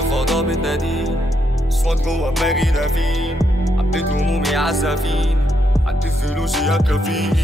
فضا بتنادين اصوات جوا دماغي دافين حبيت همومي عزافين عدي فلوسي يا كفيل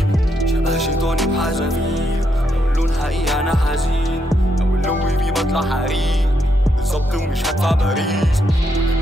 شبه شيطاني بحذافير لو اللون حقيقي أنا حزين لو اللون فيه بطلع حريق بالظبط ومش هدفع باريس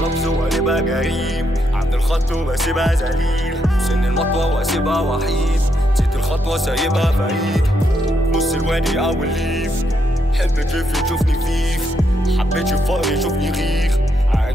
لفظ وقلبها جريم عند الخط وبسيبها ذليل سن المطوة واسيبها وحيد نسيت الخطوة سايبها بعيد نص الوادي أو الليف حب تلف تشوفني فيف حبيتش الفقر يشوفني غير.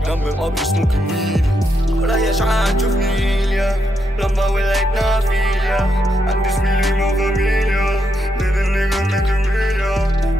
جنب القبر سموكي ويل ولا شعاع تشوفني هيليا لما ولقيت نافيليا. عندي زميلي مو فاميليا. ليل نيجا ميكاميليا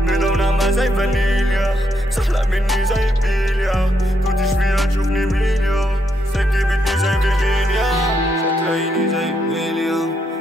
بدون ما زي فانيليا. سحلق مني زي بيليا. توتش فيها تشوفني ميليا. بتني زي فيرجينيا. مش هتلاقيني زي ميليا.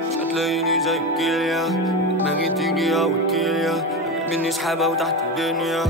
مش هتلاقيني زي كيليا. دماغي تيجي أو كيليا مني سحابة وتحت الدنيا.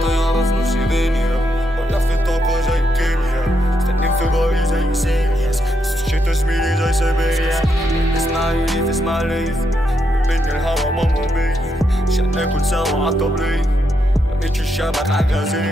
الطيارة في نص دنيا ولا في طاقة زي الكيمياء استني انفجاري زي سيريس الشتا زميلي زي سيبيريا اسمع يليف اسمع ليف بين الهوا ماما بي عشان ناكل سوا عالطبلي مبقتش الشبك عجزي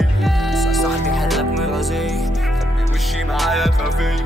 بس صاحبي حلك مرازي خلي وشي معايا خفي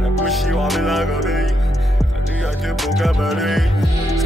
لك وشي واعملها غبي خليها تبقى جبلي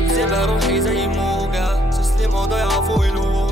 سيبها روحي زي موجة تسليمة ضايعة فوق الهوجة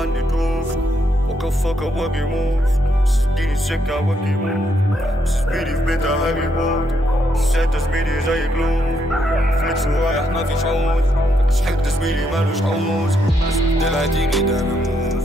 عندي توف وكفك واجي موف اديني السكة واجي موف زميلي في بيتها هاري بوتر سات زميلي زي جلوف فليكس ورايح مفيش مش حد زميلي مالوش عوز طلع تيجي ده موف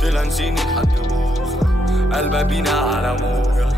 طلع نسيني لحد بوخ قلبها بينا على موجة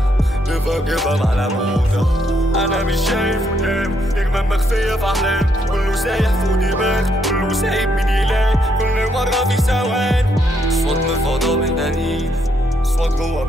نيفر جيف اب على موجة أنا مش شايف قدام نجمة مخفية في احلام كله سايح فوق دماغ كله سايب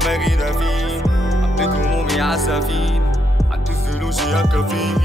دماغي دافين حبيت همومي عالسفين عدي فلوسي يا كفيل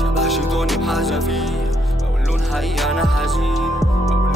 شبه شيطاني بحذافير لو اللون حقيقي أنا حزين.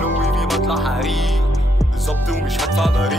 لو اللون فيه بطلع حريق. بالظبط ومش هدفع كل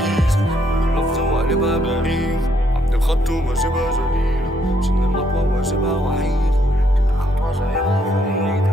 لفظ وقلبها غريب عند الخط وبسيبها ذليل سن المطوة واسيبها وحيد الخطوة سايبها في